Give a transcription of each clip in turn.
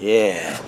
Yeah.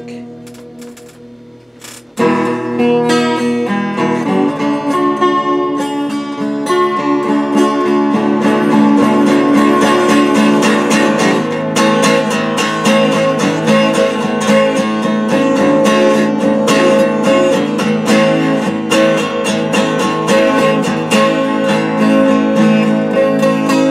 music.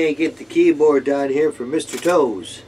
Can't get the keyboard down here for Mr. Toes.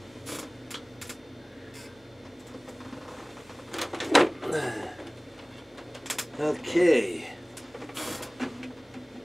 Okay,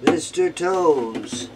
Mr. Toes,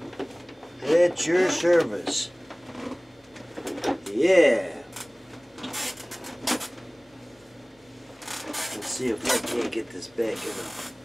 at your service. Yeah. Let's see if I can't get this back in.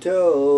Mr. Toes.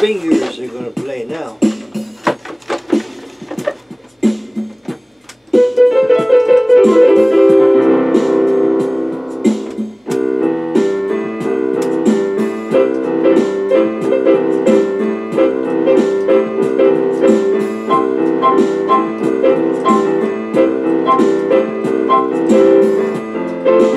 Fingers are going to play now.